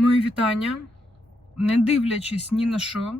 Мої вітання. Не дивлячись ні на що,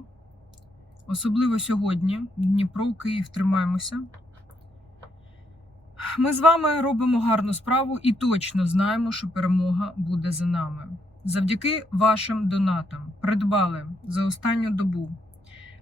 особливо сьогодні, Дніпро, Київ, тримаємося. Ми з вами робимо гарну справу і точно знаємо, що перемога буде за нами. Завдяки вашим донатам придбали за останню добу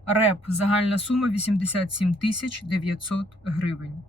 реп загальна сума 87 тисяч 900 гривень.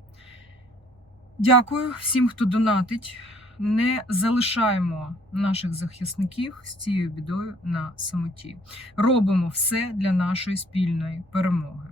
Дякую всім, хто донатить. Не залишаємо наших захисників з цією бідою на самоті. Робимо все для нашої спільної перемоги.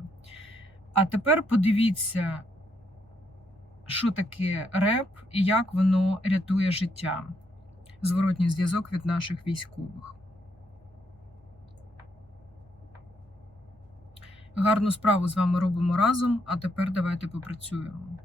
А тепер подивіться, що таке реп і як воно рятує життя. Зворотній зв'язок від наших військових. Гарну справу з вами робимо разом, а тепер давайте попрацюємо.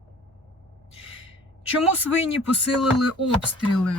Чому свині посилили обстріли?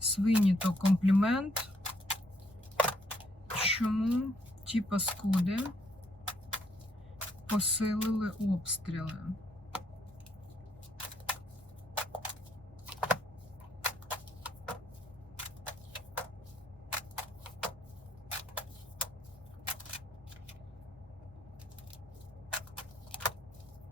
Свині то комплімент. Чому ті паскуди посилили обстріли?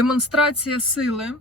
Демонстрація сили.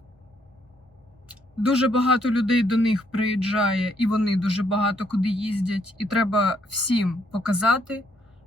Дуже багато людей до них приїжджає, і вони дуже багато куди їздять. І треба всім показати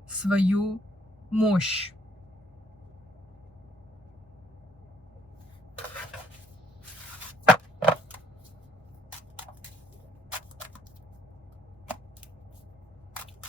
свою мощь.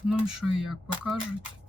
Ну, що і як покажуть.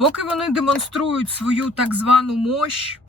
Поки вони демонструють свою так звану мощь,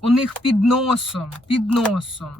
у них під носом, під носом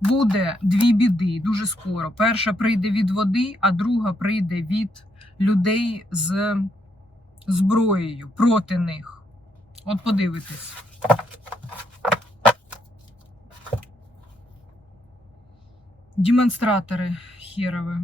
буде дві біди дуже скоро. Перша прийде від води, а друга прийде від людей з зброєю проти них. От подивитись. Демонстратори хірові.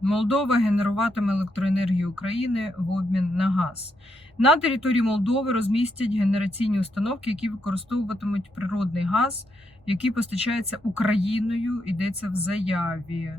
Молдова генеруватиме електроенергію України в обмін на газ. На території Молдови розмістять генераційні установки, які використовуватимуть природний газ, який постачається Україною. Йдеться в заяві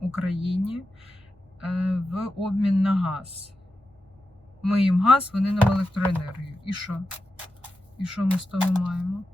Україні е, в обмін на газ. Ми їм газ, вони нам електроенергію. І що? І що ми з того маємо?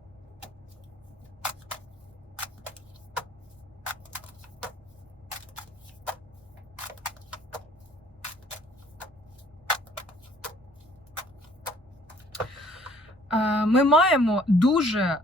Ми маємо дуже е,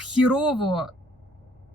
хірово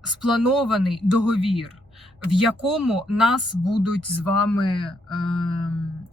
спланований договір, в якому нас будуть з вами е,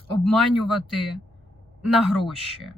обманювати на гроші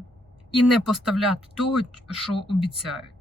і не поставляти того, що обіцяють.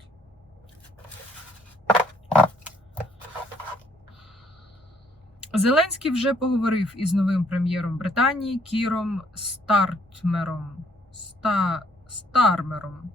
Зеленський вже поговорив із новим прем'єром Британії Кіром Стартмером. Ста... Стармером.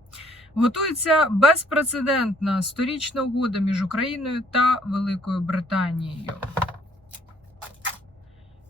Готується безпрецедентна сторічна угода між Україною та Великою Британією.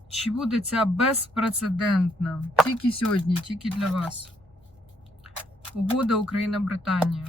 Чи буде ця безпрецедентна? Тільки сьогодні, тільки для вас. Угода Україна-Британія.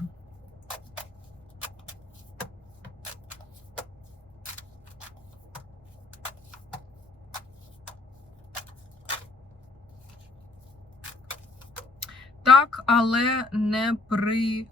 Так, але не при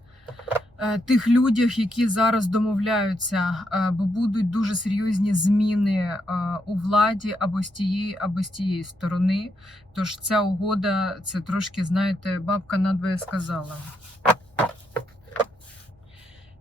е, тих людях, які зараз домовляються, е, бо будуть дуже серйозні зміни е, у владі або з тієї, або з тієї сторони. Тож ця угода це трошки, знаєте, бабка надвоє сказала.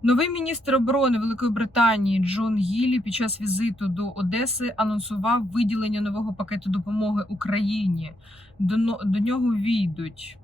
Новий міністр оборони Великої Британії Джон Гілі під час візиту до Одеси анонсував виділення нового пакету допомоги Україні. До, до нього війдуть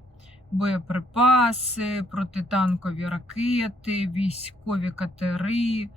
боєприпаси, протитанкові ракети, військові катери,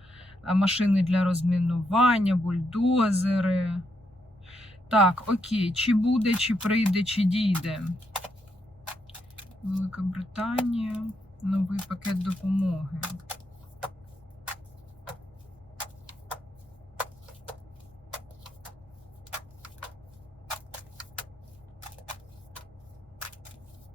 машини для розмінування, бульдозери. Так, окей, чи буде, чи прийде, чи дійде. Велика Британія, новий пакет допомоги.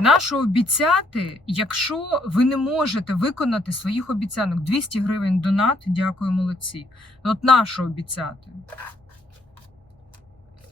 Нащо обіцяти, якщо ви не можете виконати своїх обіцянок? 200 гривень донат, дякую, молодці. От нащо обіцяти?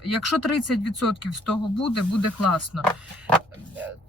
Якщо 30% з того буде, буде класно.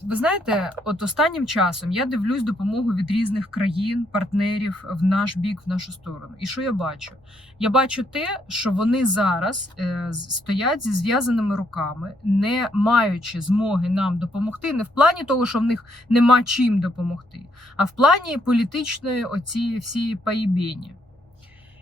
Ви знаєте, от останнім часом я дивлюсь допомогу від різних країн, партнерів в наш бік, в нашу сторону. І що я бачу? Я бачу те, що вони зараз е, стоять зі зв'язаними руками, не маючи змоги нам допомогти, не в плані того, що в них нема чим допомогти, а в плані політичної оці всі поїбєні.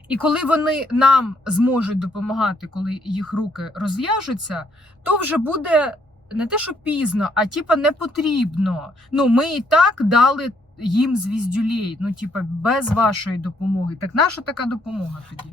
І коли вони нам зможуть допомагати, коли їх руки розв'яжуться, то вже буде не те, що пізно, а типа не потрібно. Ну, ми і так дали їм звіздюлей, ну, типа, без вашої допомоги. Так наша така допомога тоді?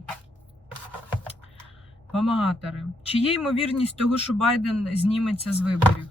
Помагатори. Чи є ймовірність того, що Байден зніметься з виборів?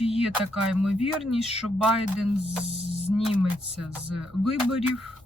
Чи є така ймовірність, що Байден зніметься з виборів?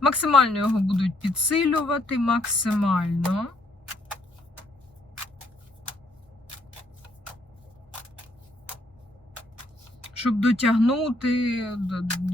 Максимально його будуть підсилювати, максимально. Щоб дотягнути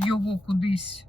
його кудись.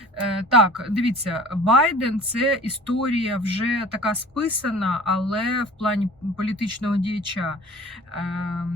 Е, Так, дивіться, Байден це історія вже така списана, але в плані політичного діяча е,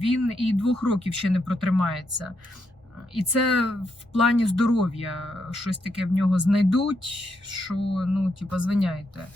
він і двох років ще не протримається. І це в плані здоров'я щось таке в нього знайдуть, що ну, типа, звиняйте.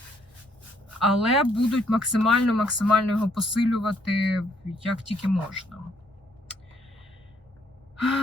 Але будуть максимально максимально його посилювати як тільки можна.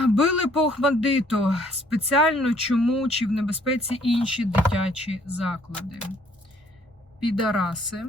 Били по Охмадиту спеціально чому чи в небезпеці інші дитячі заклади. Підараси.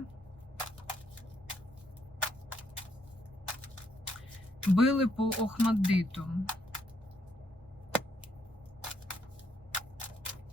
Били по Охмадиту.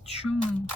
Чому?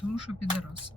Тому що підараси.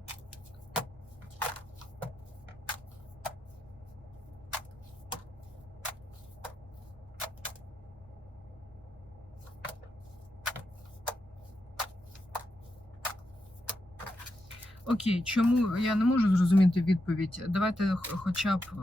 Окей, чому я не можу зрозуміти відповідь? Давайте хоча б е,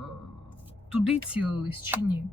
туди цілились чи ні?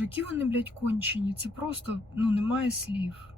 Які вони, блядь, кончені. Це просто ну, немає слів.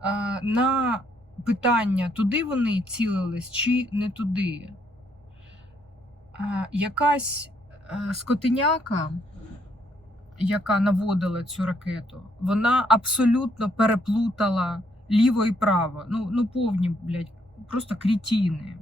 А, на питання, туди вони цілились чи не туди. Якась е, скотиняка, яка наводила цю ракету, вона абсолютно переплутала ліво і право. Ну, ну повні, блядь, просто крітіни.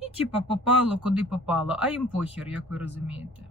І, типа, попало, куди попало, а їм похер, як ви розумієте.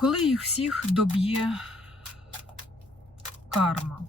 Коли їх всіх доб'є карма.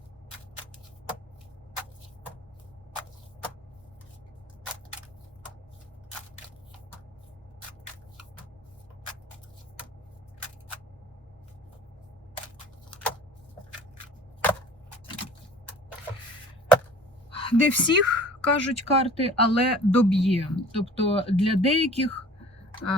Не всіх кажуть карти, але доб'є. Тобто для деяких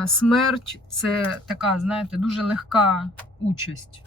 смерть це така, знаєте, дуже легка участь.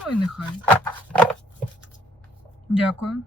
Ну і нехай. Дякую.